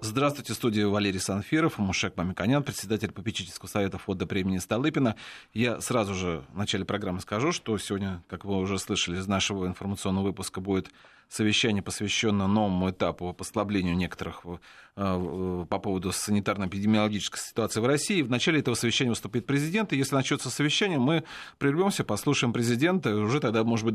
Здравствуйте, студия Валерий Санфиров, Мушек Мамиканян, председатель попечительского совета фонда премии Столыпина. Я сразу же в начале программы скажу, что сегодня, как вы уже слышали из нашего информационного выпуска, будет совещание, посвященное новому этапу послаблению некоторых э, э, по поводу санитарно-эпидемиологической ситуации в России. В начале этого совещания выступит президент, и если начнется совещание, мы прервемся, послушаем президента, и уже тогда, может быть,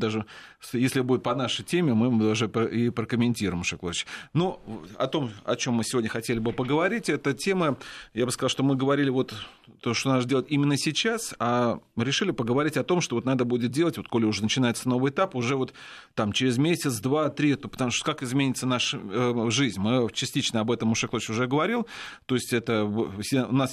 даже, если будет по нашей теме, мы даже и прокомментируем, Шаклович. Но о том, о чем мы сегодня хотели бы поговорить, это тема, я бы сказал, что мы говорили вот то, что надо делать именно сейчас, а решили поговорить о том, что вот надо будет делать, вот коли уже начинается новый этап, уже вот там через месяц, два, два-три, потому что как изменится наша э, жизнь? Мы частично об этом Ушеклович уже говорил. То есть это у нас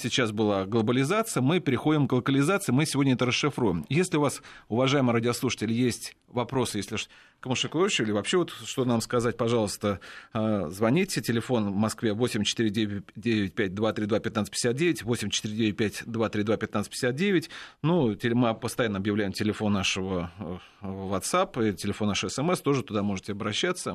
сейчас была глобализация, мы переходим к локализации, мы сегодня это расшифруем. Если у вас, уважаемые радиослушатели, есть вопросы, если к Мушекловичу или вообще вот что нам сказать, пожалуйста, э, звоните. Телефон в Москве 8495-232-1559, 8495-232-1559. Ну, мы постоянно объявляем телефон нашего э, WhatsApp и телефон нашего СМС, тоже туда можете обращаться,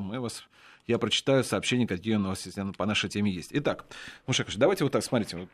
мы вас я прочитаю сообщения, какие у нас по нашей теме есть. Итак, Мушакович, давайте вот так, смотрите,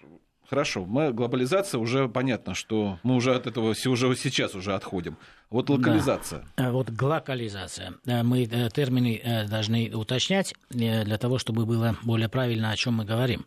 Хорошо, мы, глобализация уже понятно, что мы уже от этого уже сейчас уже отходим. Вот локализация. Да. Э, вот глокализация. Э, мы э, термины должны уточнять для того, чтобы было более правильно, о чем мы говорим.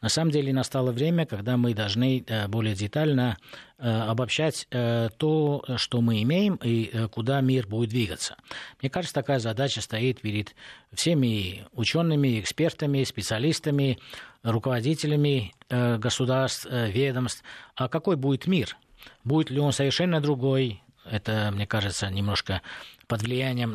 На самом деле настало время, когда мы должны более детально обобщать то, что мы имеем и куда мир будет двигаться. Мне кажется, такая задача стоит перед всеми учеными, экспертами, специалистами, руководителями государств, ведомств. А какой будет мир? Будет ли он совершенно другой? Это, мне кажется, немножко под влиянием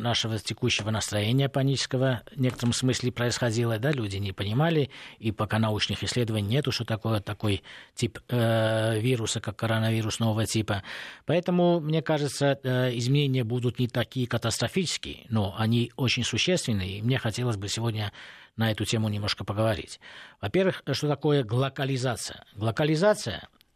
нашего текущего настроения панического в некотором смысле происходило, да, люди не понимали, и пока научных исследований нету, что такое такой тип э, вируса, как коронавирус нового типа. Поэтому, мне кажется, э, изменения будут не такие катастрофические, но они очень существенные, и мне хотелось бы сегодня на эту тему немножко поговорить. Во-первых, что такое глокализация? Глокализация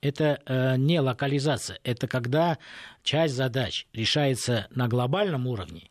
это э, не локализация, это когда часть задач решается на глобальном уровне,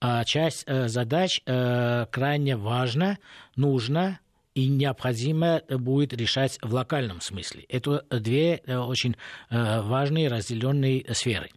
а часть э, задач э, крайне важна, нужна и необходимо будет решать в локальном смысле. Это две э, очень э, важные разделенные сферы.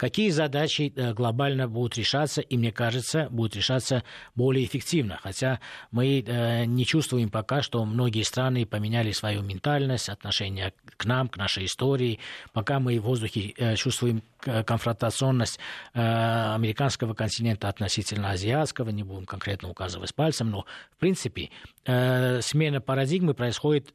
Какие задачи э, глобально будут решаться, и мне кажется, будут решаться более эффективно. Хотя мы э, не чувствуем пока, что многие страны поменяли свою ментальность, отношение к нам, к нашей истории. Пока мы в воздухе э, чувствуем конфронтационность американского континента относительно азиатского, не будем конкретно указывать пальцем, но в принципе смена парадигмы происходит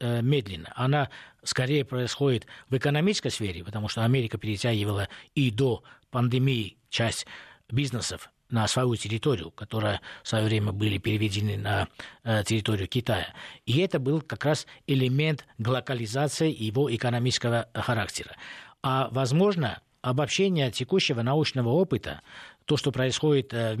медленно. Она скорее происходит в экономической сфере, потому что Америка перетягивала и до пандемии часть бизнесов на свою территорию, которая в свое время были переведены на э, территорию Китая. И это был как раз элемент глокализации его экономического характера. А, возможно, обобщение текущего научного опыта, то, что происходит э, в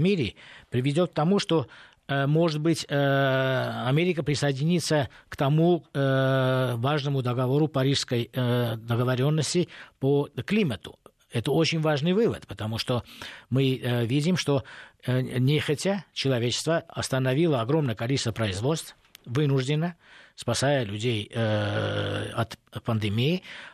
мире, приведет к тому, что может быть, э, Америка присоединится к тому э, важному договору Парижской договоренности по климату. Это очень важный вывод, потому что мы видим, что нехотя человечество остановило огромное количество производств, вынужденно, спасая людей э, от пандемии,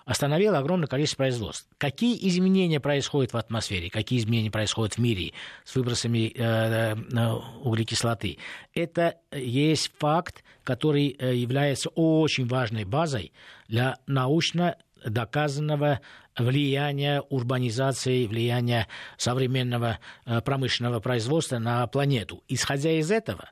остановила огромное количество производств. Какие изменения происходят в атмосфере, какие изменения происходят в мире с выбросами э, э углекислоты? Это есть факт, который является очень важной базой для научно доказанного влияния урбанизации, влияния современного промышленного производства на планету. Исходя из этого,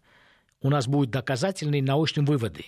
у нас будут доказательные научные выводы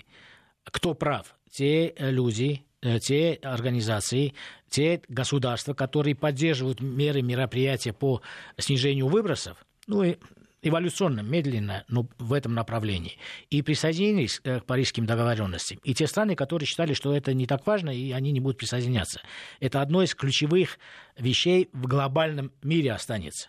кто прав? Те э, люди, э, те организации, те государства, которые поддерживают меры, мероприятия по снижению выбросов, ну и эволюционно, медленно, но в этом направлении, и присоединились э, к парижским договоренностям. И те страны, которые считали, что это не так важно, и они не будут присоединяться. Это одно из ключевых вещей в глобальном мире останется.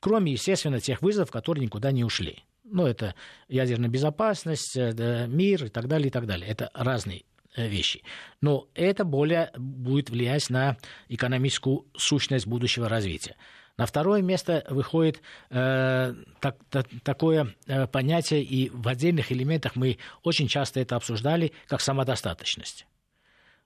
Кроме, естественно, тех вызовов, которые никуда не ушли. Ну, это ядерная безопасность, э, мир и так далее, и так далее. Это разные э, вещи. Но это более будет влиять на экономическую сущность будущего развития. На второе место выходит э, так, так, такое э, понятие, и в отдельных элементах мы очень часто это обсуждали, как самодостаточность.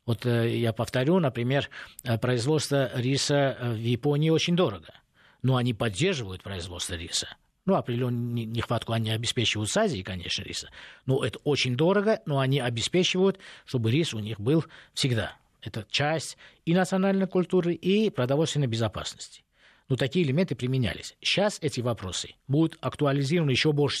Вот э, я повторю, например, э, производство риса в Японии очень дорого, но они поддерживают производство риса. Ну, определенную нехватку они обеспечивают с Азией, конечно, риса. Но это очень дорого, но они обеспечивают, чтобы рис у них был всегда. Это часть и национальной культуры, и продовольственной безопасности. Но такие элементы применялись. Сейчас эти вопросы будут актуализированы еще в большей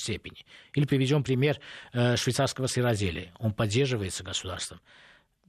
степени. Или приведем пример э, швейцарского сыроделия. Он поддерживается государством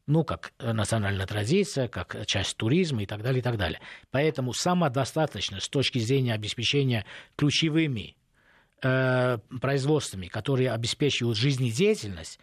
ну, как национальная традиция, как часть туризма и так далее, и так далее. Поэтому самодостаточно с точки зрения обеспечения ключевыми э, производствами, которые обеспечивают жизнедеятельность,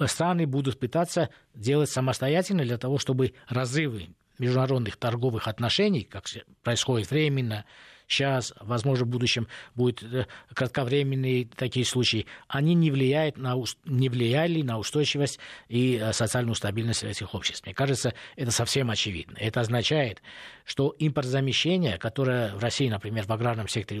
страны будут пытаться делать самостоятельно для того, чтобы разрывы международных торговых отношений, как происходит временно, сейчас, возможно, в будущем будут э, кратковременные такие случаи, они не, влияют на, не влияли на устойчивость и э, социальную стабильность этих обществ. Мне кажется, это совсем очевидно. Это означает, что импортзамещение, которое в России, например, в аграрном секторе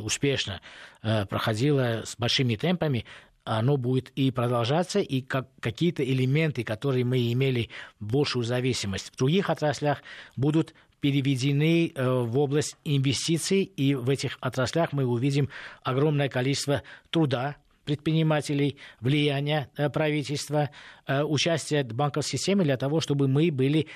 успешно э, проходило с большими темпами, оно будет и продолжаться, и как, какие-то элементы, которые мы имели большую зависимость в других отраслях, будут переведены э, в область инвестиций, и в этих отраслях мы увидим огромное количество труда, предпринимателей, влияние э, правительства, э, участие в банковской системе для того, чтобы мы были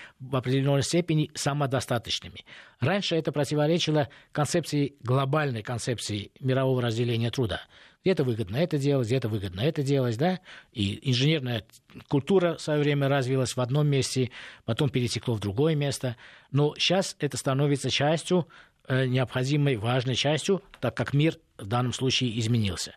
в определенной степени самодостаточными. Раньше это противоречило концепции, глобальной концепции мирового разделения труда. Где-то выгодно это делать, где-то выгодно это делать, да, и инженерная культура в свое время развилась в одном месте, потом перетекло в другое место, но сейчас это становится частью, э, необходимой, важной частью, так как мир в данном случае изменился.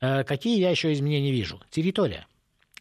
Э, какие я еще изменения вижу? Территория.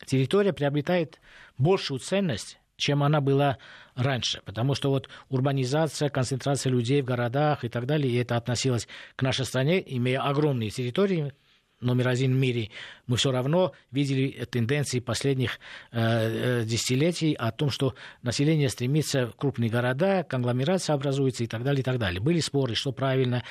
Территория приобретает большую ценность, чем она была раньше. Потому что вот урбанизация, концентрация людей в городах и так далее, и это относилось к нашей стране, имея огромные территории, номер один в мире, мы все равно видели тенденции последних э, э, десятилетий о том, что население стремится в крупные города, конгломерация образуется и так далее, и так далее. Были споры, что правильно,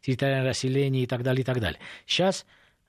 территориальное расселение и так далее, и так далее. Сейчас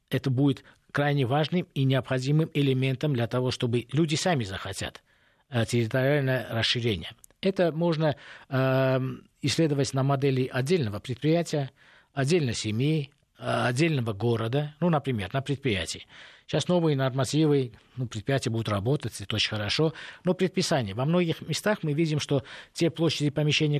это будет крайне важным и необходимым элементом для того, чтобы люди сами захотят э, территориальное расширение. Это можно э, исследовать на модели отдельного предприятия, отдельной семьи, отдельного города, ну, например, на предприятии. Сейчас новые нормативы, ну, предприятия будут работать, это очень хорошо, но предписание. Во многих местах мы видим, что те площади помещения,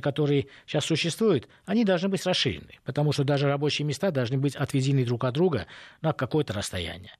которые сейчас существуют, они должны быть расширены, потому что даже рабочие места должны быть отведены друг от друга на какое-то расстояние.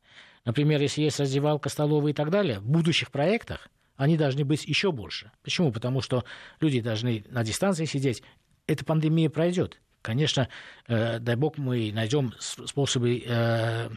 Например, если есть раздевалка, столовая и так далее, в будущих проектах они должны быть еще больше. Почему? Потому что люди должны на дистанции сидеть. Эта пандемия пройдет. Конечно, э, дай бог, мы найдем способы э,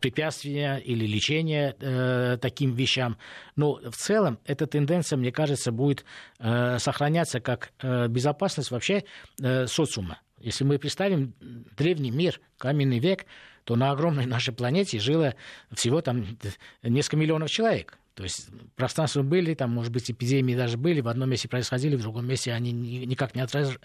препятствия или лечения э, таким вещам. Но в целом эта тенденция, мне кажется, будет э, сохраняться как э, безопасность вообще э, социума. Если мы представим древний мир, каменный век, то на огромной нашей планете жило всего там несколько миллионов человек. То есть пространства были, там, может быть, эпидемии даже были, в одном месте происходили, в другом месте они никак не, отраж,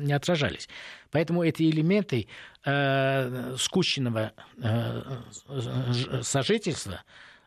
не отражались. Поэтому эти элементы э, скучного э, сожительства,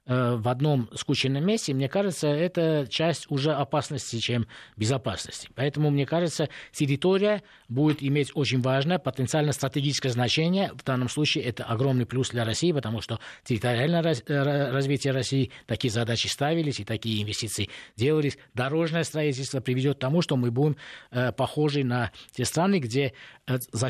в одном скученном месте, мне кажется, это часть уже опасности, чем безопасности. Поэтому, мне кажется, территория будет иметь очень важное потенциально стратегическое значение. В данном случае это огромный плюс для России, потому что территориальное э, развитие России, такие задачи ставились и такие инвестиции делались. Дорожное строительство приведет к тому, что мы будем э, похожи на те страны, где э, за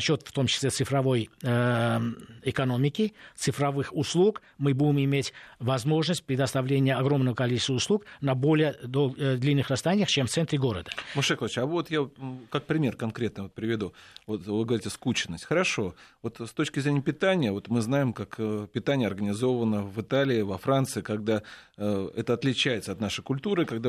счет в том числе цифровой э, экономики, цифровых услуг мы будем иметь возможность возможность предоставления огромного количества услуг на более дол- э, длинных расстояниях, чем в центре города. Мушекович, а вот я как пример конкретно вот приведу. Вот вы говорите скучность. Хорошо. Вот с точки зрения питания, вот мы знаем, как э, питание организовано в Италии, во Франции, когда э, это отличается от нашей культуры, когда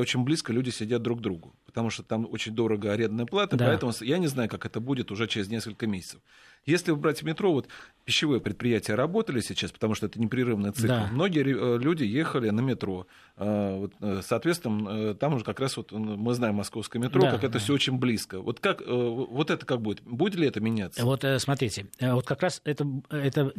очень близко люди сидят друг к другу. Потому что там очень дорого арендная плата, да. поэтому я не знаю, как это будет уже через несколько месяцев. Если брать метро, вот пищевые предприятия работали сейчас, потому что это непрерывный цикл. Да. Многие э, люди ехали на метро. А, э, соответственно, там уже как раз вот мы знаем московское метро, да, как это да. все очень близко. Вот как вот это как будет? Будет ли это меняться? Вот смотрите, вот как раз это, это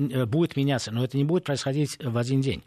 будет меняться, но это не будет происходить в один день.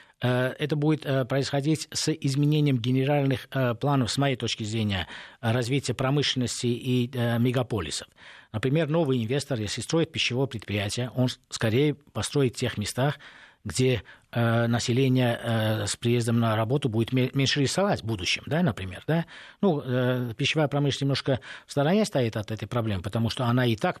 Э, это будет э, происходить с изменением генеральных э, планов, с моей точки зрения, развития промышленности и мегаполисов. Например, новый инвестор, если строит пищевое предприятие, он скорее построит в тех местах, где население э, с приездом на работу будет меньше рисовать в будущем, да, например, да. Ну, э, пищевая промышленность немножко в стороне стоит от этой проблемы, потому что она и так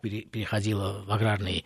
переходила в аграрные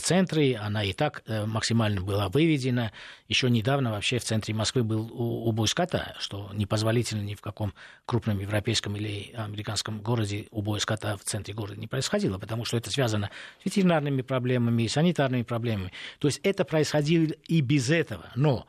центры, она и так максимально была выведена. Еще недавно вообще в центре Москвы был убой скота, что непозволительно ни в каком крупном европейском или американском городе убой скота в центре города не происходило, потому что это связано с ветеринарными проблемами, санитарными проблемами. То есть это происходило и без этого этого. Но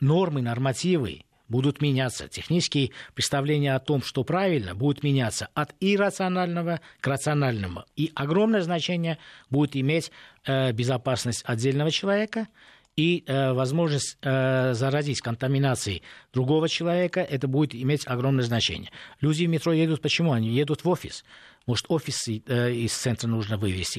нормы, нормативы будут меняться. Технические представления о том, что правильно, будут меняться от иррационального к рациональному. И огромное значение будет иметь э, безопасность отдельного человека и э, возможность э, заразить контаминацией другого человека. Это будет иметь огромное значение. Люди в метро едут почему? Они едут в офис. Может, офисы э, из центра нужно вывести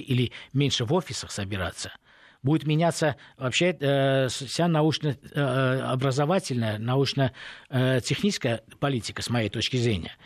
или меньше в офисах собираться – будет меняться вообще э, вся научно-образовательная, научно-техническая политика, с моей точки зрения.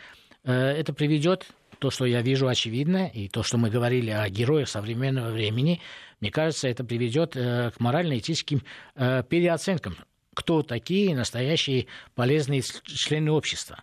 Э, это приведет то, что я вижу очевидно, и то, что мы говорили о героях современного времени, мне кажется, это приведет э, к морально-этическим переоценкам, кто такие настоящие полезные члены общества.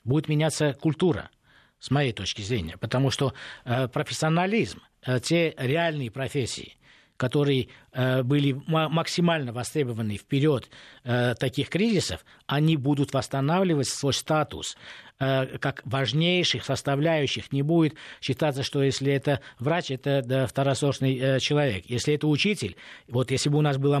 Будет меняться культура, с моей точки зрения, потому что профессионализм, те реальные профессии, которые э, были максимально востребованы вперед э, таких кризисов, они будут восстанавливать свой статус Э, как важнейших составляющих. Не будет считаться, что если это врач, это второсортный человек. Если это учитель, вот если бы у нас была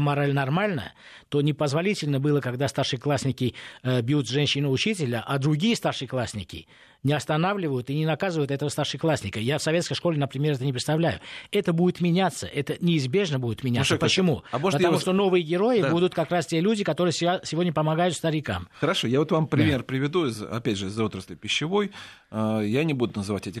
мораль нормальная, то непозволительно было, когда старшеклассники бьют женщину-учителя, а другие старшеклассники не останавливают и не наказывают этого старшеклассника. Я в советской школе, например, это не представляю. Это будет меняться, это неизбежно будет меняться. Ну, Почему? А может, Потому что новые герои да. будут как раз те люди, которые сегодня помогают старикам. Хорошо, я вот вам пример да. приведу, из, опять же, из отрасли пищевой. А, я не буду называть эти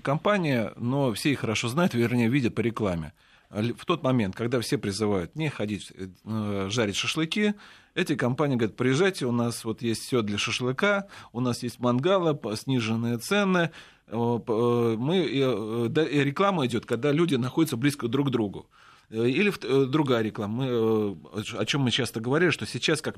компании, но все их хорошо знают, вернее, видят по рекламе. В тот момент, когда все призывают не ходить э, жарить шашлыки, эти компании говорят, приезжайте, у нас вот есть все для шашлыка, у нас есть мангалы, сниженные цены, э, э, мы, и реклама идет, когда люди находятся близко друг к другу. Э, или э, другая реклама. Мы, э, о чем мы часто говорили, что сейчас как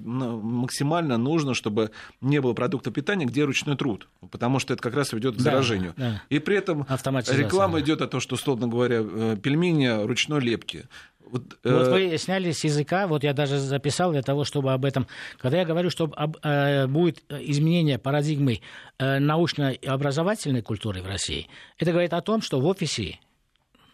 максимально нужно, чтобы не было продукта питания, где ручной труд, потому что это как раз ведет к заражению. Да. И при этом реклама идет о том, что, условно говоря, пельмени ручной лепки. Вот, вот вы сняли с языка, вот я даже записал для того, чтобы об этом... Когда я говорю, что об, э, будет изменение парадигмы э, научно-образовательной культуры в России, это говорит о том, что в офисе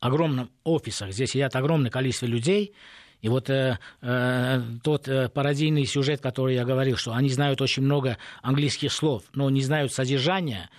огромном офисах, здесь сидят огромное количество людей, и вот э, э, тот э, пародийный сюжет, который я говорил, что они знают очень много английских слов, но не знают содержания,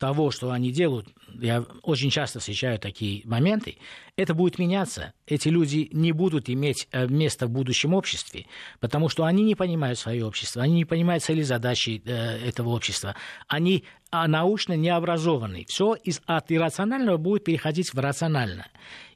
того, что они делают, я очень часто встречаю такие моменты, это будет меняться. Эти люди не будут иметь э, место в будущем обществе, потому что они не понимают свое общество, они не понимают цели задачи э, этого общества, они а, научно не образованы. Все из, от иррационального будет переходить в рациональное.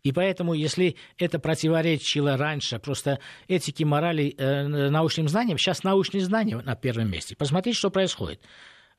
И поэтому, если это противоречило раньше просто этике, морали, э, научным знаниям, сейчас научные знания на первом месте. Посмотрите, что происходит.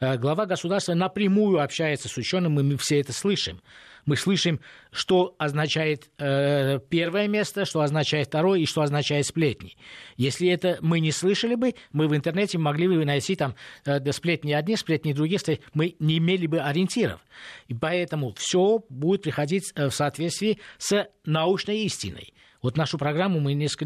Э, глава государства напрямую общается с ученым, и мы все это слышим. Мы слышим, что означает э, первое место, что означает второе и что означает сплетни. Если это мы не слышали бы, мы в интернете могли бы найти там э, сплетни одни, сплетни другие, мы не имели бы ориентиров. И поэтому все будет приходить э, в соответствии с научной истиной. Вот нашу программу мы несколько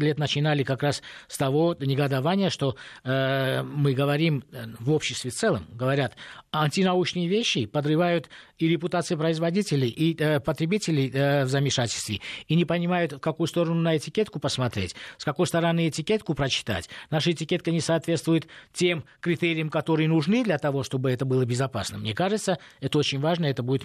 лет начинали как раз с того негодования, что э, мы говорим э, в обществе в целом, говорят, антинаучные вещи подрывают и репутацию производителей, и э, потребителей э, в замешательстве, и не понимают, в какую сторону на этикетку посмотреть, с какой стороны этикетку прочитать. Наша этикетка не соответствует тем критериям, которые нужны для того, чтобы это было безопасно. Мне кажется, это очень важно, это будет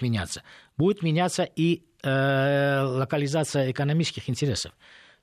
меняться. Будет меняться и э, локализация экономических интересов.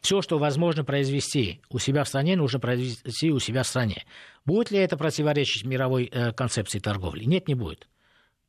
Все, что возможно произвести у себя в стране, нужно произвести у себя в стране. Будет ли это противоречить мировой э, концепции торговли? Нет, не будет.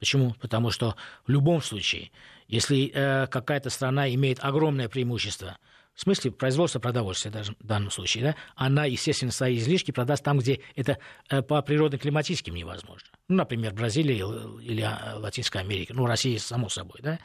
Почему? Потому что в любом случае, если э, какая-то страна имеет огромное преимущество, в смысле производства продовольствия даже в данном случае, да, она, естественно, свои излишки продаст там, где это э, по природно-климатическим невозможно. Ну, например, Бразилия или а, Латинская Америка, ну, Россия, само собой, да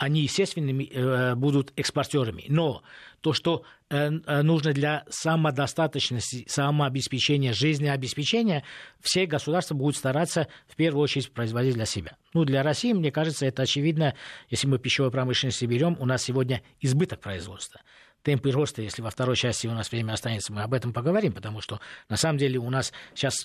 они, естественно, э, будут экспортерами. Но то, что э, э, нужно для самодостаточности, самообеспечения, жизнеобеспечения, все государства будут стараться в первую очередь производить для себя. Ну, для России, мне кажется, это очевидно. Если мы пищевой промышленности берем, у нас сегодня избыток производства темпы роста, если во второй части у нас время останется, мы об этом поговорим, потому что на самом деле у нас сейчас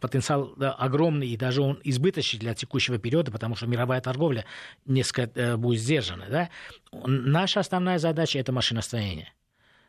потенциал да, огромный, и даже он избыточный для текущего периода, потому что мировая торговля несколько э, будет сдержана. Да? Наша основная задача – это машиностроение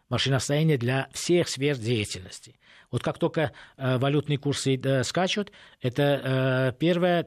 машиностроение для всех сфер деятельности. Вот как только э, валютные курсы э, скачут, это э, первая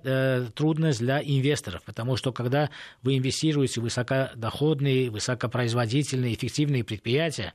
трудность для инвесторов, потому что когда вы инвестируете в высокодоходные, высокопроизводительные, эффективные предприятия,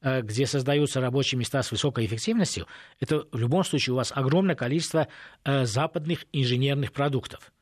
где создаются рабочие места с высокой эффективностью, это в любом случае у вас огромное количество западных инженерных продуктов.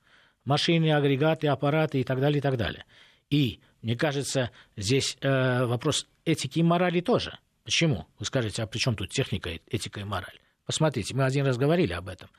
Машины, агрегаты, аппараты и так далее, и так далее. И, мне кажется, здесь вопрос этики и морали тоже – Почему? Вы скажете, а при чем тут техника, этика и мораль? Посмотрите, мы один раз говорили об этом.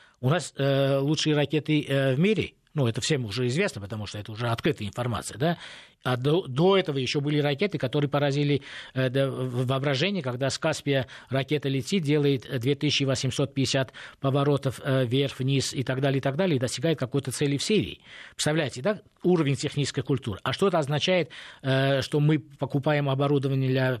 У нас э, лучшие ракеты э, в мире ну, это всем уже известно, потому что это уже открытая информация, да, а до, до этого еще были ракеты, которые поразили э, воображение, когда с Каспия ракета летит, делает 2850 поворотов э, вверх-вниз и так далее, и так далее, и достигает какой-то цели в Сирии. Представляете, да, уровень технической культуры. А что это означает, э, что мы покупаем оборудование для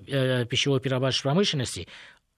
э, пищевой перерабатывающей промышленности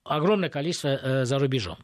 огромное количество э, за рубежом?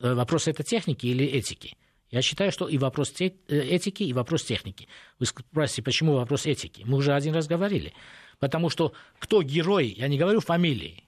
Э, вопрос это техники или этики? Я считаю, что и вопрос э, этики, и вопрос техники. Вы спросите, почему вопрос этики? Мы уже один раз говорили. Потому что кто герой, я не говорю фамилии,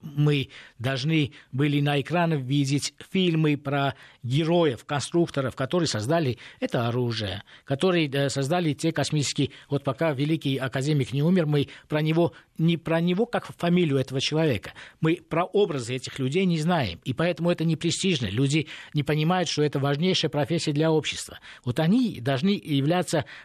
мы должны были на экранах видеть фильмы про героев, конструкторов, которые создали это оружие, которые э, создали те космические... Вот пока великий академик не умер, мы про него не про него как фамилию этого человека, мы про образы этих людей не знаем, и поэтому это не престижно. Люди не понимают, что это важнейшая профессия для общества. Вот они должны являться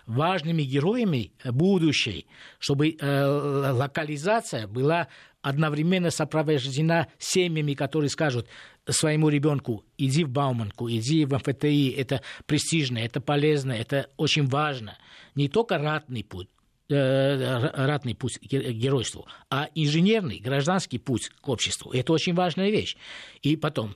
важными героями будущей, чтобы э, локализация была одновременно сопровождена семьями, которые скажут своему ребенку, иди в Бауманку, иди в МФТИ, это престижно, это полезно, это очень важно. Не только ратный путь, э, ратный путь к геройству, а инженерный, гражданский путь к обществу. Это очень важная вещь. И потом,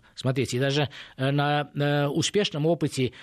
смотрите, даже э, на э, успешном опыте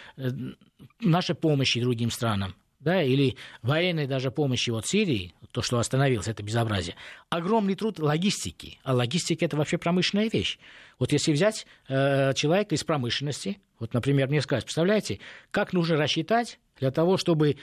нашей помощи другим странам, да, или военной даже помощи от Сирии, то, что остановилось, это безобразие, огромный труд логистики. А логистика – это вообще промышленная вещь. Вот если взять э, человека из промышленности, вот, например, мне сказать, представляете, как нужно рассчитать для того, чтобы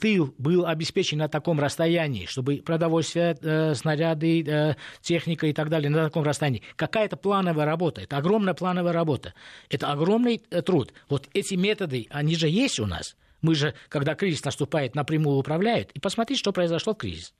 тыл был обеспечен на таком расстоянии, чтобы продовольствие, э, снаряды, э, техника и так далее на таком расстоянии. Какая-то плановая работа, это огромная плановая работа, это огромный э, труд. Вот эти методы, они же есть у нас – мы же, когда кризис наступает, напрямую управляют. И посмотрите, что произошло в кризис.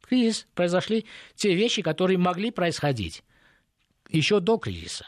В кризис произошли те вещи, которые могли происходить еще до кризиса.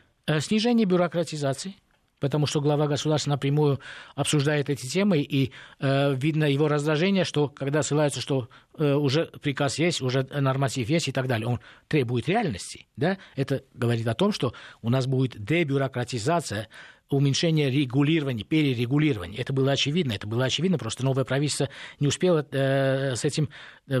Э, снижение бюрократизации, потому что глава государства напрямую обсуждает эти темы, и э, видно его раздражение, что когда ссылаются, что э, уже приказ есть, уже норматив есть и так далее, он требует реальности, да, это говорит о том, что у нас будет дебюрократизация, уменьшение регулирования, перерегулирования. Это было очевидно, это было очевидно, просто новое правительство не успело э, с этим э,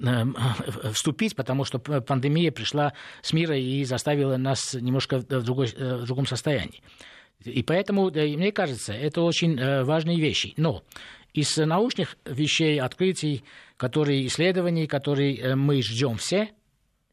э, вступить, потому что пандемия пришла с мира и заставила нас немножко в, другой, э, в другом состоянии. И поэтому, мне кажется, это очень э, важные вещи. Но из научных вещей, открытий, которые, исследований, которые э, мы ждем все,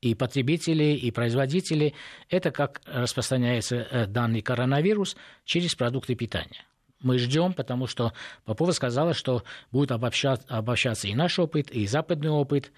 и потребители, и производители, это как распространяется э, данный коронавирус через продукты питания. Мы ждем, потому что Попова сказала, что будет обобщаться, обобщаться и наш опыт, и западный опыт,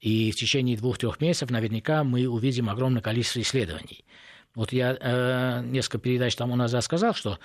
и в течение двух-трех месяцев наверняка мы увидим огромное количество исследований. Вот я э, несколько передач тому назад сказал, что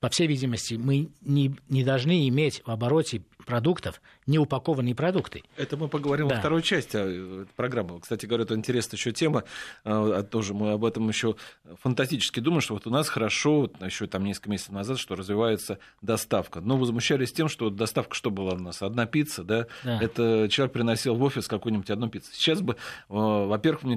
по всей видимости, мы не, не должны иметь в обороте продуктов неупакованные продукты. Это мы поговорим да. во второй части э, программы. Кстати говоря, это интересная еще тема. А, тоже мы об этом еще фантастически думаем, что вот у нас хорошо, еще там несколько месяцев назад, что развивается доставка. Но возмущались тем, что доставка что была у нас? Одна пицца, да? да. Это человек приносил в офис какую-нибудь одну пиццу. Сейчас бы, во-первых, мне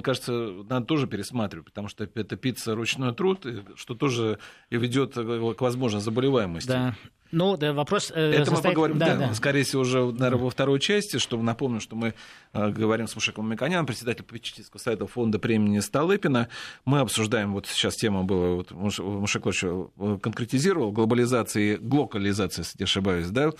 кажется, надо тоже пересматривать, потому что это пицца ручной труд, что тоже ведет к возможной заболеваемости. Да. Ну, да, вопрос... Э, Это состоит... мы поговорим, да, да, да. скорее всего, уже, наверное, во второй части, чтобы напомню, что мы э, говорим с Мушеком Миконяном, председатель попечительского совета фонда премии Столыпина. Мы обсуждаем, вот сейчас тема была, вот Мушек э, конкретизировал, глобализация и глокализация, если не ошибаюсь, да?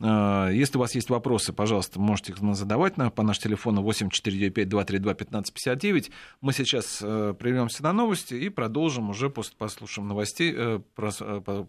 Э, если у вас есть вопросы, пожалуйста, можете их задавать на, по нашему телефону 8495-232-1559. Мы сейчас э, прервемся на новости и продолжим уже после послушаем новостей, э,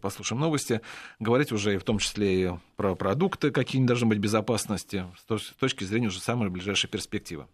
послушаем новости, говорить говорить уже в том числе и про продукты, какие должны быть безопасности, с точки зрения уже самой ближайшей перспективы.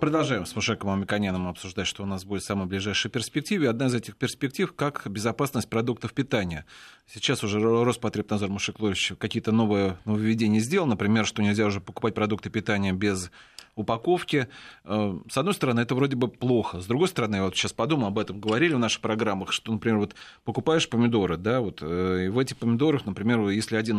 Продолжаем с Мушеком Амиконяном обсуждать, что у нас будет в самой ближайшей перспективе. Одна из этих перспектив – как безопасность продуктов питания. Сейчас уже Роспотребнадзор Мушек какие-то новые нововведения сделал, например, что нельзя уже покупать продукты питания без упаковки. Э, с одной стороны, это вроде бы плохо. С другой стороны, я вот сейчас подумал об этом, говорили в наших программах, что, например, вот покупаешь помидоры, да, вот, э, и в этих помидорах, например, если один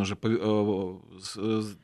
уже э,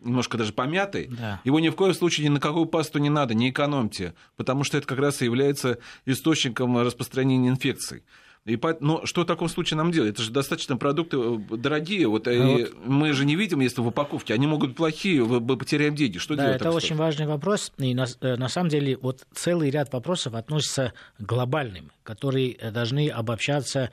немножко даже помятый, да. его ни в коем случае ни на какую пасту не надо, не экономьте, потому что это как раз и является источником распространения инфекций. И по... Но что в таком случае нам делать? Это же достаточно продукты э, дорогие. Вот, а вот... Мы же не видим, если в упаковке. Они могут плохие, мы потеряем деньги. Что да, делать? Это очень важный вопрос. И на, э, на самом деле вот целый ряд вопросов относится к глобальным, которые должны обобщаться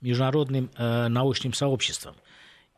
международным э, научным сообществом.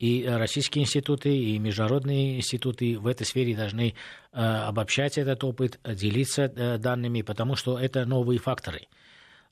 И российские институты, и международные институты в этой сфере должны э, обобщать этот опыт, делиться э, данными, потому что это новые факторы.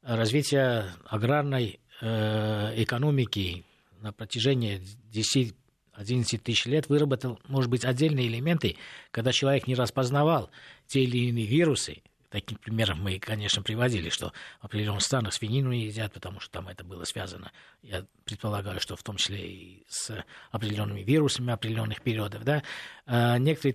Развитие аграрной Э, экономики на протяжении 10 11 тысяч лет выработал, может быть, отдельные элементы, когда человек не распознавал те или иные вирусы. Таким примером мы, конечно, приводили, что в определенных странах свинину не едят, потому что там это было связано, я предполагаю, что в том числе и с определенными вирусами определенных периодов. Да? Э, некоторые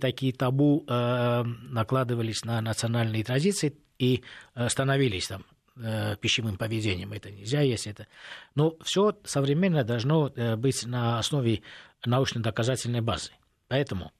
такие табу э, накладывались на национальные традиции и становились там э, пищевым поведением. Это нельзя есть это. Но все современно должно э, быть на основе научно-доказательной базы. Поэтому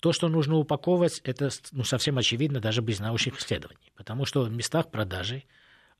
то, что нужно упаковывать, это ну, совсем очевидно даже без научных исследований. Потому что в местах продажи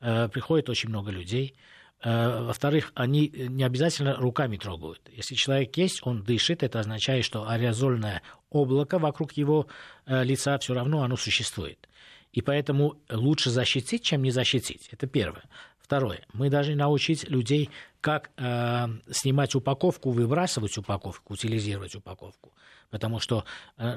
э, приходит очень много людей. Э, во-вторых, они не обязательно руками трогают. Если человек есть, он дышит, это означает, что аэрозольное облако вокруг его э, лица все равно оно существует. И поэтому лучше защитить, чем не защитить. Это первое. Второе. Мы должны научить людей, как э, снимать упаковку, выбрасывать упаковку, утилизировать упаковку потому что э,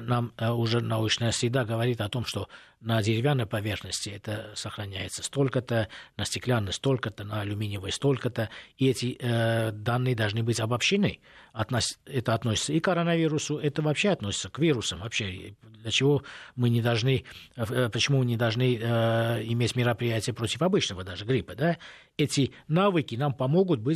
нам э, уже научная среда говорит о том, что на деревянной поверхности это сохраняется столько-то, на стеклянной столько-то, на алюминиевой столько-то, и эти э, данные должны быть обобщены. Относ... Это относится и к коронавирусу, это вообще относится к вирусам. Вообще, для чего мы не должны, э, почему мы не должны э, иметь мероприятия против обычного даже гриппа, да? Эти навыки нам помогут быть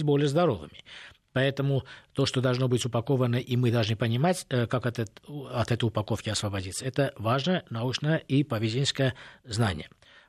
более здоровыми. Поэтому то, что должно быть упаковано, и мы должны понимать, э, как от, от этой упаковки освободиться, это важное научное и поведенческое знание.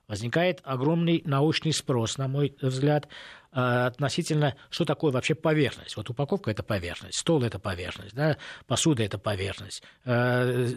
Возникает огромный научный спрос, на мой взгляд, Э, относительно, что такое вообще поверхность. Вот упаковка – это поверхность, стол – это поверхность, да? посуда – это поверхность, э,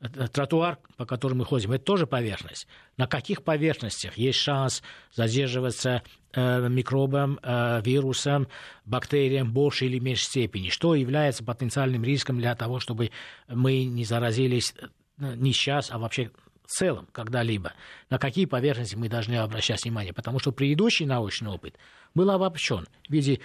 э, тротуар, по которому мы ходим, это тоже поверхность. На каких поверхностях есть шанс задерживаться микробам, вирусам, бактериям в большей или меньшей степени? Что является потенциальным риском для того, чтобы мы не заразились не сейчас, а вообще в целом когда-либо, на какие поверхности мы должны обращать внимание, потому что предыдущий научный опыт был обобщен в виде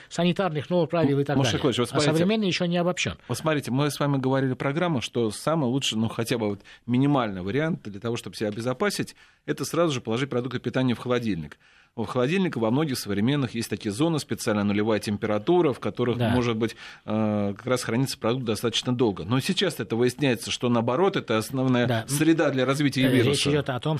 санитарных норм, правил и так Маша далее. вот а смотрите, современный еще не обобщен. Вот смотрите, мы с вами говорили программу, что самый лучший, ну хотя бы вот минимальный вариант для того, чтобы себя обезопасить, это сразу же положить продукты питания в холодильник. В холодильнике во многих современных есть такие зоны, специальная нулевая температура, в которых Да. может быть э, как раз хранится продукт достаточно долго. Но сейчас это выясняется, что наоборот, это основная Да. среда для развития Э, вируса. Речь идет о том,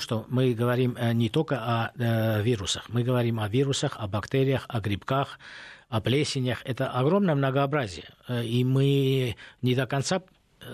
что мы говорим э, не только о вирусах, мы говорим о вирусах, о бактериях, о грибках, о плесенях. Это огромное многообразие, и мы не до конца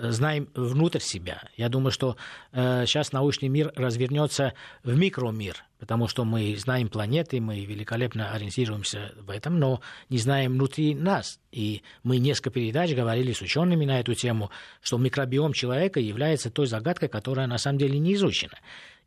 знаем внутрь себя. Я думаю, что э, сейчас научный мир развернется в микромир, потому что мы знаем планеты, мы великолепно ориентируемся в этом, но не знаем внутри нас. И мы несколько передач говорили с учеными на эту тему, что микробиом человека является той загадкой, которая на самом деле не изучена.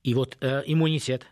И вот э, иммунитет,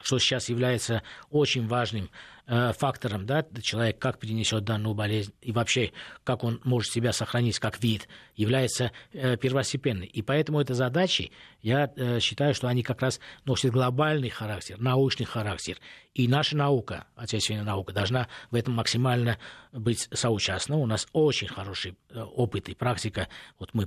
что сейчас является очень важным э, фактором, да, человек как перенесет данную болезнь и вообще как он может себя сохранить как вид, является э, первостепенной. И поэтому эти задачи, я э, считаю, что они как раз носят глобальный характер, научный характер. И наша наука, отечественная наука, должна в этом максимально быть соучастна. У нас очень хороший э, опыт и практика. Вот мы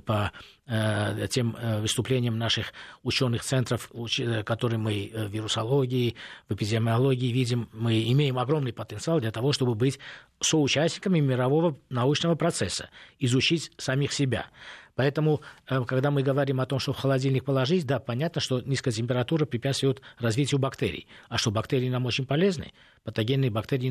по э, тем э, выступлениям наших ученых центров, э, которые мы э, в вирусологии, в эпидемиологии видим, мы имеем огромный потенциал для того, чтобы быть соучастниками мирового научного процесса, изучить самих себя. Поэтому, э, когда мы говорим о том, что в холодильник положить, да, понятно, что низкая температура препятствует развитию бактерий. А что бактерии нам очень полезны, патогенные бактерии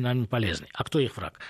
нам не полезны. А кто их враг?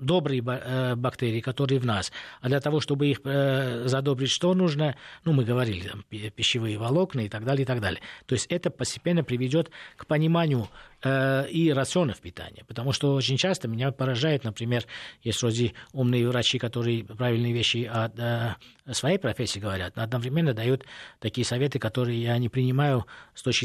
добрые э, бактерии, которые в нас. А для того, чтобы их э, задобрить, что нужно? Ну, мы говорили, там, пи- пищевые волокна и так далее, и так далее. То есть это постепенно приведет к пониманию э, и рационов питания. Потому что очень часто меня поражает, например, есть вроде умные врачи, которые правильные вещи о, о своей профессии говорят, но одновременно дают такие советы, которые я не принимаю с точки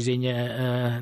зрения э,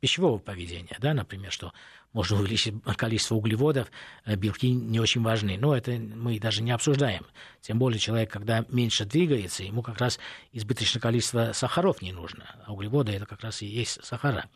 пищевого поведения. Да, например, что можно увеличить количество углеводов, э, белки не очень важны. Но это мы даже не обсуждаем. Тем более человек, когда меньше двигается, ему как раз избыточное количество сахаров не нужно. А углеводы это как раз и есть сахара.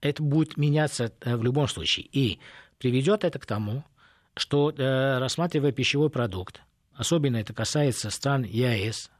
Это будет меняться э, в любом случае. И приведет это к тому, что э, рассматривая пищевой продукт, особенно это касается стран ЕАЭС,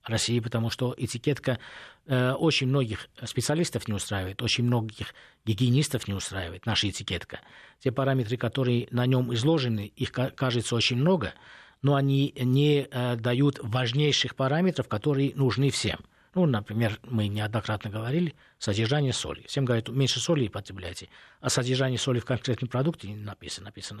России, потому что этикетка э, очень многих специалистов не устраивает, очень многих гигиенистов не устраивает, наша этикетка. Те параметры, которые на нем изложены, их ка- кажется очень много, но они не э, дают важнейших параметров, которые нужны всем. Ну, например, мы неоднократно говорили, содержание соли. Всем говорят, меньше соли потребляйте, а содержание соли в конкретном продукте не написано, написано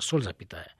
соль запятая.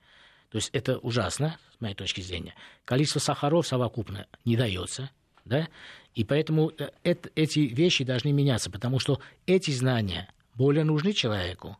То есть это ужасно, с моей точки зрения. Количество сахаров совокупно не дается, да? и поэтому э, это, эти вещи должны меняться, потому что эти знания более нужны человеку,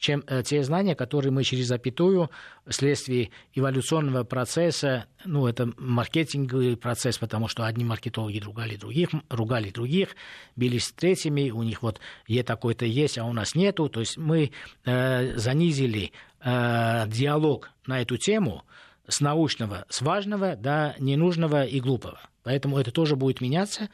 чем э, те знания, которые мы через запятую вследствие эволюционного процесса, ну, это маркетинговый процесс, потому что одни маркетологи ругали других, ругали других, бились третьими, у них вот е такой-то есть, а у нас нету. То есть мы э, занизили э, диалог на эту тему с научного, с важного до ненужного и глупого. Поэтому это тоже будет меняться,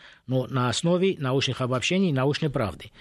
но на основе научных обобщений, научной правды.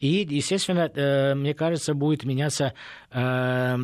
И, естественно, э, мне кажется, будет меняться э,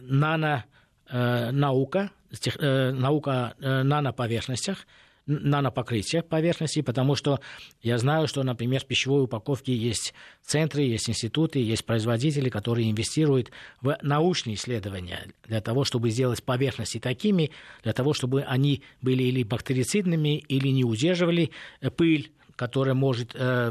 нано, э, наука, тех, наука о наноповерхностях, нанопокрытия поверхности, потому что я знаю, что, например, в пищевой упаковке есть центры, есть институты, есть производители, которые инвестируют в научные исследования для того, чтобы сделать поверхности такими, для того, чтобы они были или бактерицидными, или не удерживали пыль, которая может э,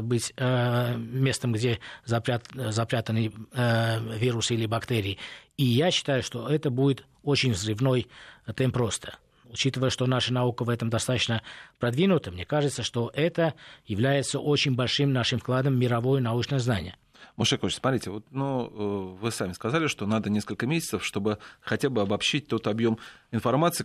быть э, местом, где запрят, запрятаны э, вирусы или бактерии. И я считаю, что это будет очень взрывной темп роста учитывая, что наша наука в этом достаточно продвинута, мне кажется, что это является очень большим нашим вкладом в мировое научное знание. Мушекович, смотрите, вот, ну, вы сами сказали, что надо несколько месяцев, чтобы хотя бы обобщить тот объем информации,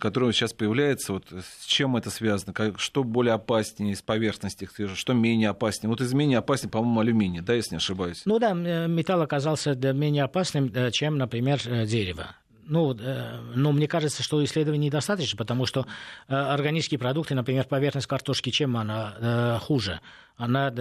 который сейчас появляется, вот, с чем это связано, как, что более опаснее из поверхности, что менее опаснее. Вот из менее опаснее, по-моему, алюминий, да, если не ошибаюсь? Ну да, металл оказался менее опасным, чем, например, дерево Ну, э, но мне кажется, что исследований недостаточно, потому что э, органические продукты, например, поверхность картошки, чем она э, хуже? Она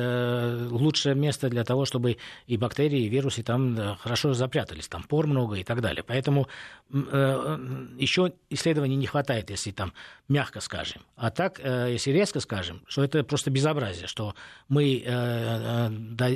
лучшее место для того, чтобы и бактерии, и вирусы там хорошо запрятались, там пор много и так далее. Поэтому еще исследований не хватает, если там мягко скажем. А так, если резко скажем, что это просто безобразие, что мы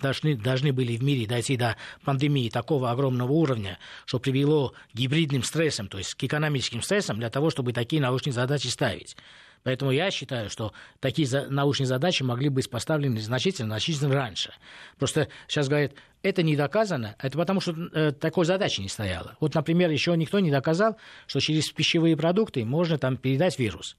должны, должны были в мире дойти до пандемии такого огромного уровня, что привело к гибридным стрессам, то есть к экономическим стрессам для того, чтобы такие научные задачи ставить. Поэтому я считаю, что такие научные задачи могли быть поставлены значительно, значительно раньше. Просто сейчас говорят, это не доказано, это потому что э, такой задачи не стояло. Вот, например, еще никто не доказал, что через пищевые продукты можно там передать вирус.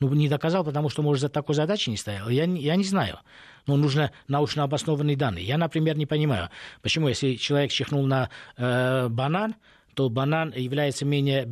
Ну, не доказал, потому что, может, такой задачи не стояло. Я, я не знаю. Но нужно научно обоснованные данные. Я, например, не понимаю, почему, если человек чихнул на э, банан, то банан является менее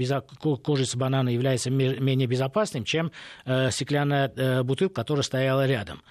кожица банана является менее безопасным, чем э, стеклянная э, бутылка, которая стояла рядом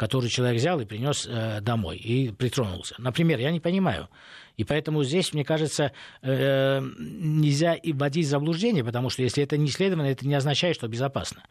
который человек взял и принес э, домой и притронулся. Например, я не понимаю. И поэтому здесь, мне кажется, э, нельзя и вводить заблуждение, потому что если это не исследовано, это не означает, что безопасно.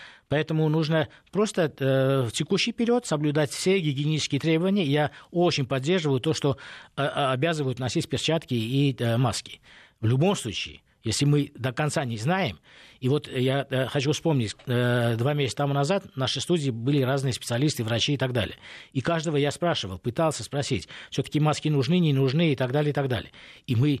Поэтому нужно просто э, в текущий период соблюдать все гигиенические требования. Я очень поддерживаю то, что э, обязывают носить перчатки и маски. В любом случае, если мы до конца не знаем, и вот я э, хочу вспомнить, э, два месяца тому назад в нашей студии были разные специалисты, врачи и так далее. И каждого я спрашивал, пытался спросить, все-таки маски нужны, не нужны и так далее, и так далее. И мы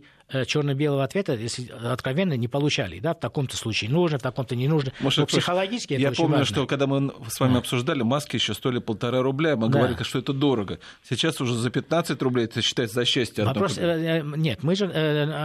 Э, черно-белого ответа, если откровенно, не получали. Да, в таком-то случае нужно, в таком-то не нужно. Может, Но психологически это Я очень помню, важно. что когда мы с вами да. обсуждали, маски еще стоили полтора рубля, мы да. говорили, что это дорого. Сейчас уже за 15 рублей это считается за счастье. Вопрос, э, э, нет, мы же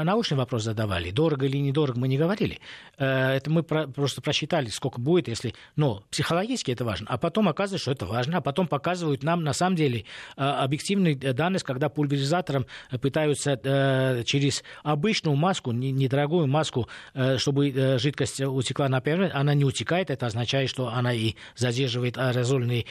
научный вопрос задавали. Дорого или недорого мы не говорили. Это мы просто просчитали, сколько будет, если... Но психологически это важно. А потом оказывается, что это важно. А потом показывают нам, на самом деле, объективный данность, когда пульверизатором пытаются через обычную маску, недорогую маску, э, чтобы э, жидкость утекла на поверхность, она не утекает, это означает, что она и задерживает аэрозольные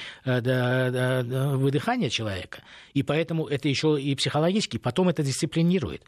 э, выдыхание человека. И поэтому это еще и психологически, потом это дисциплинирует.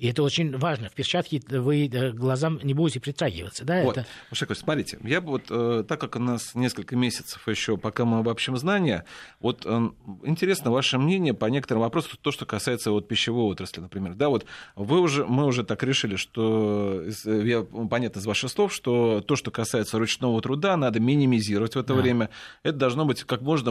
И это очень важно. В перчатке вы э, глазам не будете притрагиваться. Да, вот. это... Мушакович, смотрите, я бы вот, э, так как у нас несколько месяцев еще, пока мы обобщим знания, вот э, интересно ваше мнение по некоторым вопросам, то, что касается вот пищевой отрасли, например. Да, вот вы уже, мы уже так решили, что, я, понятно из ваших слов, что то, что касается ручного труда, надо минимизировать в это да. время. Это должно быть как можно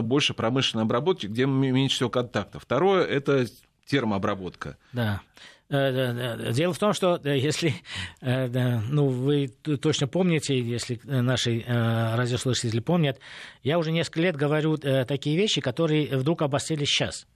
больше промышленной обработки, где меньше всего контактов. Второе – это термообработка. Да. Э, дело в том, что э, если, э, ну, вы точно помните, если наши радиослушатели помнят, я уже несколько лет говорю такие вещи, которые вдруг обострились сейчас.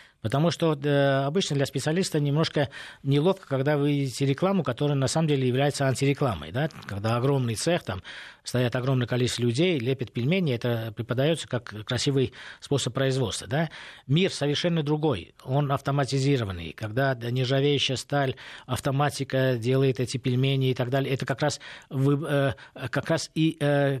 Потому что э, обычно для специалиста немножко неловко, когда вы видите рекламу, которая на самом деле является антирекламой. Да? Когда огромный цех, там стоят огромное количество людей, лепят пельмени, это преподается как красивый способ производства. Да? Мир совершенно другой, он автоматизированный. Когда нержавеющая сталь, автоматика делает эти пельмени и так далее, это как раз, вы, э, как раз и э,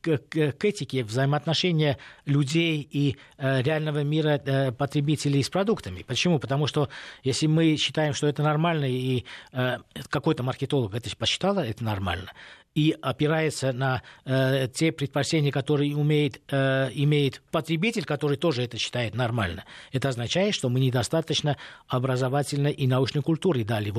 к, к этике взаимоотношения людей и э, реального мира э, потребителей с продуктами нормальный. Почему? Потому что если мы считаем, что это нормально, и э, какой-то маркетолог это посчитал, это нормально, и опирается на э, те предпочтения, которые умеет, э, имеет потребитель, который тоже это считает нормально, это означает, что мы недостаточно образовательной и научной культуры дали в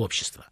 общество.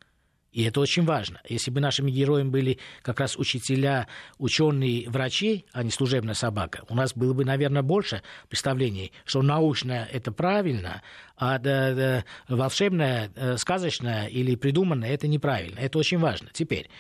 И это очень важно. Если бы нашими героями были как раз учителя, ученые, врачи, а не служебная собака, у нас было бы, наверное, больше представлений, что научное – это правильно, а да, да, волшебное, э, сказочное или придуманное – это неправильно. Это очень важно. Теперь,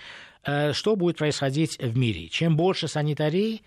э, что будет происходить в мире? Чем больше санитарии,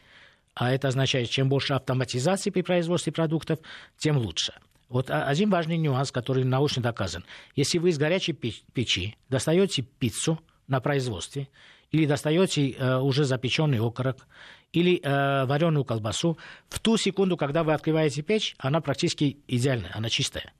а это означает, чем больше автоматизации при производстве продуктов, тем лучше. Вот один важный нюанс, который научно доказан. Если вы из горячей печи достаете пиццу на производстве, или достаете э, уже запеченный окорок, или э, вареную колбасу, в ту секунду, когда вы открываете печь, она практически идеальная, она чистая.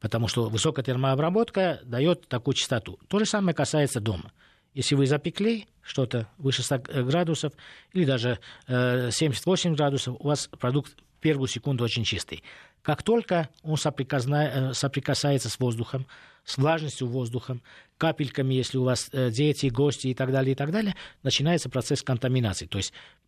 Потому что высокая термообработка дает такую чистоту. То же самое касается дома. Если вы запекли что-то выше 100 градусов или даже э, 78 градусов, у вас продукт первую секунду очень чистый. Как только он соприкосна... соприкасается с воздухом, с влажностью воздуха, капельками, если у вас дети, гости и так далее, и так далее, начинается процесс контаминации. То есть Э, э,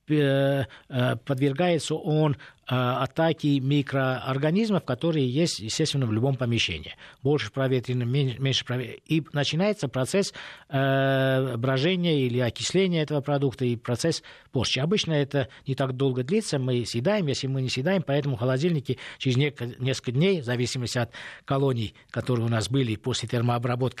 подвергается он э, атаке микроорганизмов, которые есть, естественно, в любом помещении. Больше проветрено, меньше проветрено. И начинается процесс брожения или окисления этого продукта и процесс порчи. Обычно это не так долго длится, мы съедаем, если мы не съедаем, поэтому холодильники через несколько дней, в зависимости от колоний, которые у нас были после термообработки,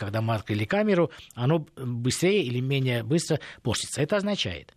когда мы открыли камеру, оно быстрее или менее быстро портится. Это означает,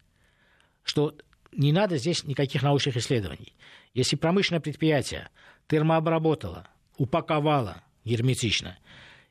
что не надо здесь никаких научных исследований. Если промышленное предприятие термообработало, упаковало герметично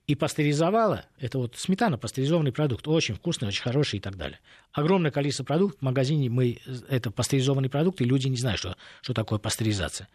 и пастеризовало, это вот сметана, пастеризованный продукт, очень вкусный, очень хороший и так далее. Огромное количество продуктов в магазине, мы, это пастеризованный продукт, и люди не знают, что, что такое пастеризация.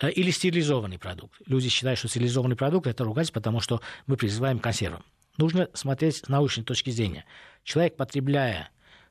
Э, или стерилизованный продукт. Люди считают, что стерилизованный продукт – это ругательство, потому что мы призываем консервам. Нужно смотреть с научной точки зрения. Человек, потребляя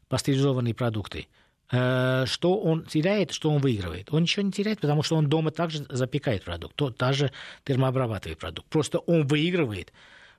пастеризованные продукты, что он теряет, что он выигрывает? Он ничего не теряет, потому что он дома также запекает продукт, то, также термообрабатывает продукт. Просто он выигрывает,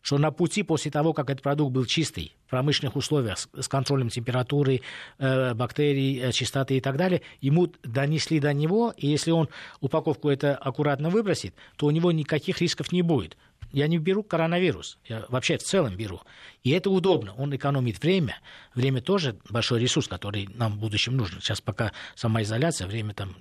что на пути после того, как этот продукт был чистый, в промышленных условиях, с контролем температуры, э, бактерий, э, чистоты и так далее, ему донесли до него, и если он упаковку это аккуратно выбросит, то у него никаких рисков не будет. Я не беру коронавирус, я вообще в целом беру. И это удобно, он экономит время. Время тоже большой ресурс, который нам в будущем нужен. Сейчас пока самоизоляция, время там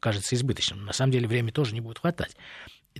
кажется избыточным. На самом деле время тоже не будет хватать.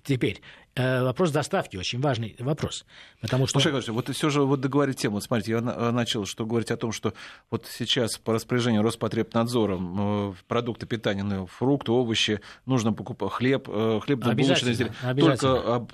Теперь, Э, вопрос доставки очень важный вопрос. Потому что... Слушай, вот все же вот договорить тему. Смотрите, я э, начал что говорить о том, что вот сейчас по распоряжению Роспотребнадзора э, продукты питания, ну, фрукты, овощи, нужно покупать хлеб, хлеб булочные изделия. Только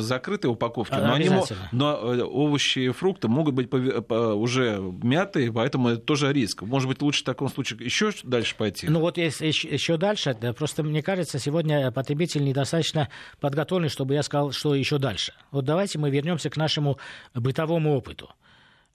закрытые упаковки. Но, они, но овощи и фрукты могут быть уже мятые, поэтому это тоже риск. Может быть, лучше в таком случае еще дальше пойти? Ну вот если еще дальше, просто мне кажется, сегодня потребитель недостаточно подготовлен школьный, чтобы я сказал, что еще дальше. Вот давайте мы вернемся к нашему бытовому опыту.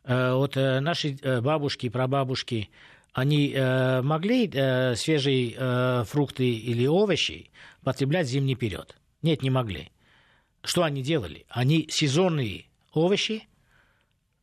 Э, вот э, наши э, бабушки, прабабушки, они могли свежие фрукты или овощи потреблять зимний период? Нет, не могли. Что они делали? Они сезонные овощи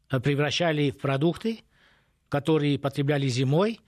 превращали в продукты, которые потребляли зимой,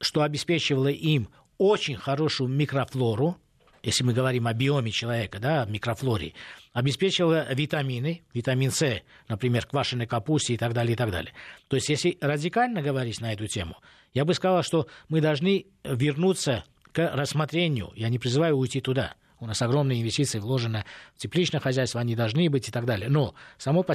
что обеспечивало им очень хорошую микрофлору, если мы говорим о биоме человека, да, микрофлоре, обеспечивала витамины, витамин С, например, квашеной капусте и так далее, и так далее. То есть, если радикально говорить на эту тему, я бы сказал, что мы должны вернуться к рассмотрению, я не призываю уйти туда – у нас огромные инвестиции вложены в тепличное хозяйство, они должны быть и так далее. Но само по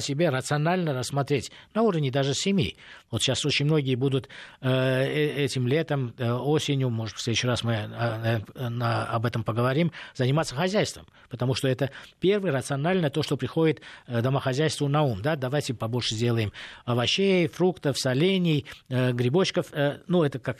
себе рационально рассмотреть на уровне даже семьи. Вот сейчас очень многие будут э, э этим летом, э, осенью, может, в следующий раз мы э, э, на, об этом поговорим, заниматься хозяйством. Потому что это первое рационально то, что приходит э, домохозяйству на ум. Да? Давайте побольше сделаем овощей, фруктов, солений, э, грибочков. Э, ну, это как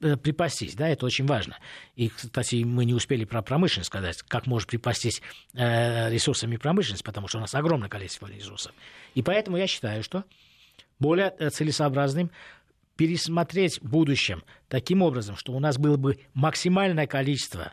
э, припастись, да, это очень важно. И, кстати, мы не успели про промышленность сказать сказать, как может припастись э, ресурсами промышленности, потому что у нас огромное количество ресурсов. И поэтому я считаю, что более э, целесообразным пересмотреть в будущем таким образом, что у нас было бы максимальное количество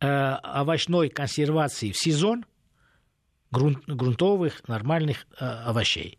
э, овощной консервации в сезон грунт, грунтовых нормальных овощей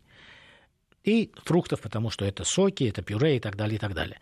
и фруктов, потому что это соки, это пюре и так далее, и так далее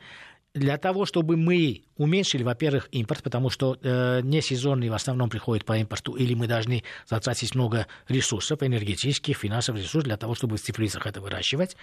для того, чтобы мы уменьшили, во-первых, импорт, потому что э, несезонный в основном приходит по импорту, или мы должны затратить много ресурсов, энергетических, финансовых ресурсов для того, чтобы в теплицах это выращивать.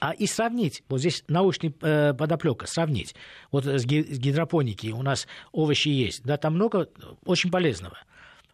А и сравнить, вот здесь научный э, подоплека, сравнить. Вот с, ги- с гидропоники у нас овощи есть, да, там много очень полезного.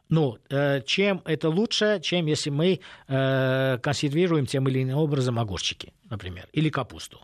Но э, чем это лучше, чем если мы э, консервируем тем или иным образом огурчики, например, или капусту.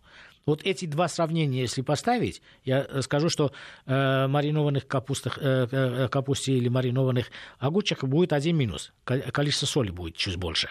Вот эти два сравнения, если поставить, я скажу, что э, маринованных капустах, э, э капусте или маринованных огурчиков будет один минус. Количество соли будет чуть больше.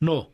Но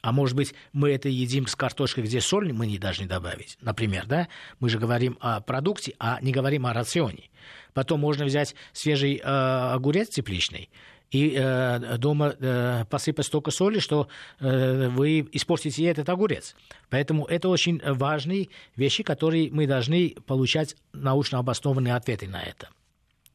а может быть, мы это едим с картошкой, где соль мы не должны добавить, например, да? Мы же говорим о продукте, а не говорим о рационе. Потом можно взять свежий э, огурец тепличный и э, дома э, посыпать столько соли, что э, вы испортите этот огурец. Поэтому это очень важные вещи, которые мы должны получать научно обоснованные ответы на это.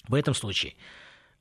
В этом случае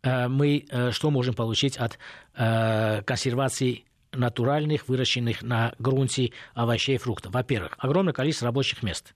э, мы э, что можем получить от э, консервации натуральных, выращенных на грунте овощей и фруктов? Во-первых, огромное количество рабочих мест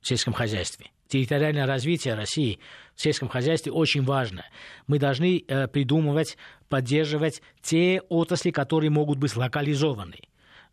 в сельском хозяйстве. Территориальное развитие России в сельском хозяйстве очень важно. Мы должны придумывать, поддерживать те отрасли, которые могут быть локализованы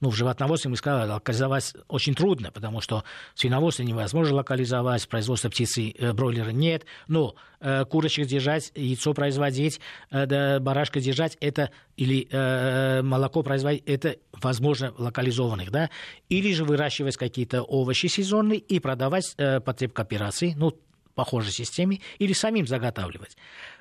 ну, в животноводстве мы сказали, локализовать очень трудно, потому что свиноводство невозможно локализовать, производство птицы э, бройлера нет, но э, курочек держать, яйцо производить, э, да, барашка держать, это или э, молоко производить, это возможно локализованных, да, или же выращивать какие-то овощи сезонные и продавать э, потреб кооперации, ну, похожей системе, или самим заготавливать.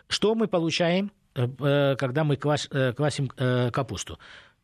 Что мы получаем, э, э когда мы э, квасим капусту?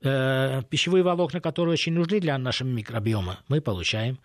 Э, пищевые волокна, которые очень нужны для нашего микробиома, мы получаем.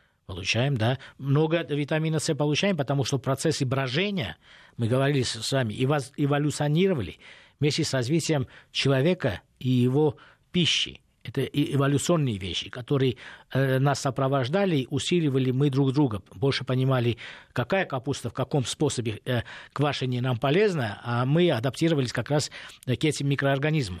Получаем, да. Много витамина С получаем, потому что процессы брожения, мы говорили с вами, эволюционировали вместе с развитием человека и его пищи. Это эволюционные вещи, которые э, нас сопровождали, усиливали мы друг друга, больше понимали, какая капуста в каком способе э, квашения нам полезна, а мы адаптировались как раз к этим микроорганизмам.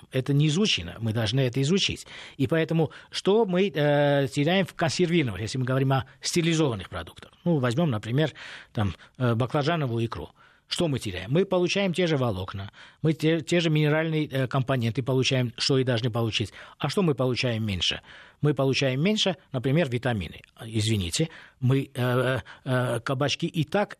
Это не изучено, мы должны это изучить. И поэтому что мы э, теряем в консервированных, если мы говорим о стерилизованных продуктах? Ну, возьмем, например, там, э, баклажановую икру. Что мы теряем? Мы получаем те же волокна, мы те, те же минеральные э, компоненты получаем, что и должны получить. А что мы получаем меньше? Мы получаем меньше, например, витамины. Извините, мы э, э, кабачки и так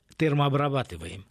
термообрабатываем.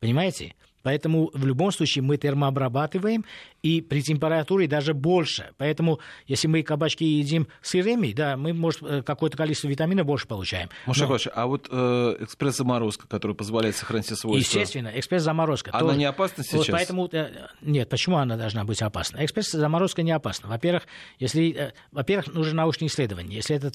Понимаете? Поэтому в любом случае мы термообрабатываем, и при температуре даже больше. Поэтому если мы кабачки едим сырыми, да, мы, может, э, какое-то количество витаминов больше получаем. Маша Но... а вот э, экспресс-заморозка, которая позволяет сохранить свойства... Естественно, экспресс-заморозка. Она тоже... не опасна сейчас? Вот поэтому... Э, нет, почему она должна быть опасна? Экспресс-заморозка не опасна. Во-первых, если... Э, во-первых, нужно научное исследование. Если этот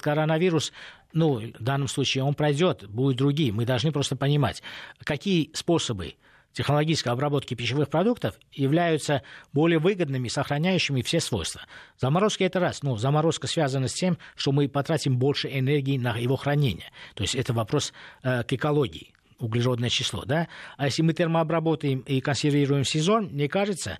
коронавирус, ну, в данном случае он пройдет, будут другие, мы должны просто понимать, какие способы технологической обработки пищевых продуктов являются более выгодными, сохраняющими все свойства. Заморозки это раз. Ну, заморозка связана с тем, что мы потратим больше энергии на его хранение. То есть это вопрос э, к экологии углеродное число, да, а если мы термообработаем и консервируем сезон, мне кажется,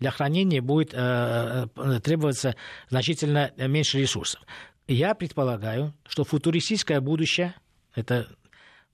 для хранения будет э, э требоваться значительно меньше ресурсов. Я предполагаю, что футуристическое будущее, это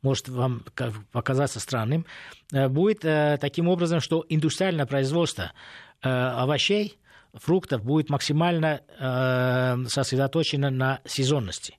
может вам показаться странным, э, будет э, таким образом, что индустриальное производство э, овощей, фруктов будет максимально сосредоточено на сезонности.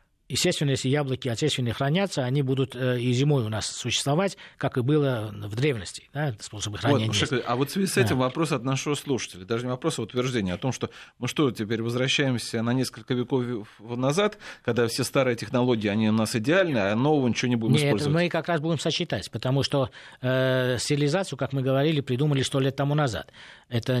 Естественно, если яблоки отечественные хранятся, они будут э, и зимой у нас существовать, как и было в древности, да, способы хранения. Вот, Шек, а вот в связи с этим да. вопрос от нашего слушателя, даже не вопрос, а утверждение о том, что мы что, теперь возвращаемся на несколько веков назад, когда все старые технологии, они у нас идеальны, а нового ничего не будем Нет, использовать? мы как раз будем сочетать, потому что э, стерилизацию, как мы говорили, придумали сто лет тому назад. Это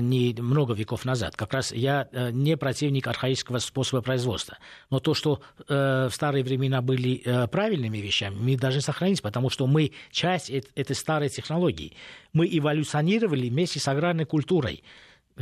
не много веков назад. Как раз я э, не противник архаического способа производства. Но то, что э, старые времена были э, правильными вещами, мы должны сохранить, потому что мы часть этой старой технологии. Мы эволюционировали вместе с аграрной культурой,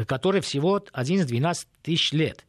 которой всего 11-12 тысяч лет.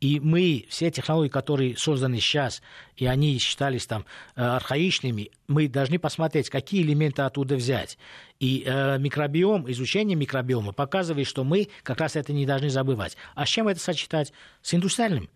И мы, все технологии, которые созданы сейчас, и они считались там э, архаичными, мы должны посмотреть, какие элементы оттуда взять. И э, микробиом, изучение микробиома показывает, что мы как раз это не должны забывать. А с чем это сочетать? С индустриальным.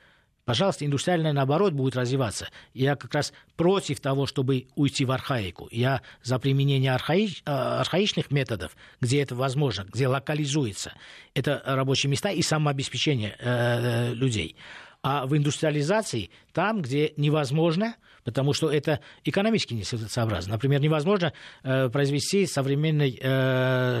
Пожалуйста, индустриальное, наоборот, будет развиваться. Я как раз против того, чтобы уйти в архаику. Я за применение архаич, э, архаичных методов, где это возможно, где локализуется. Это рабочие места и самообеспечение э, людей. А в индустриализации, там, где невозможно, потому что это экономически несообразно. Например, невозможно э, произвести современной э,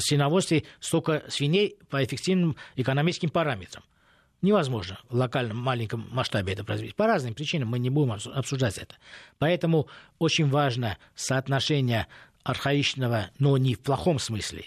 свиноводстве столько свиней по эффективным экономическим параметрам. Невозможно в локальном маленьком масштабе это произвести. По разным причинам мы не будем обсуждать это. Поэтому очень важно соотношение архаичного, но не в плохом смысле,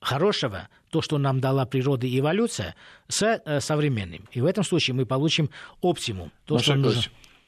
хорошего, то, что нам дала природа и эволюция, с э, современным. И в этом случае мы получим оптимум. То, что нужно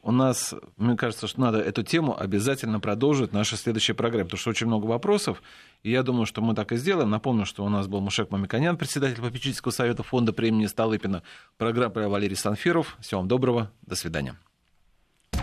у нас, мне кажется, что надо эту тему обязательно продолжить в нашей следующей программе, потому что очень много вопросов, и я думаю, что мы так и сделаем. Напомню, что у нас был Мушек Мамиканян, председатель попечительского совета фонда премии Столыпина. Программа Валерий Санфиров. Всего вам доброго, до свидания.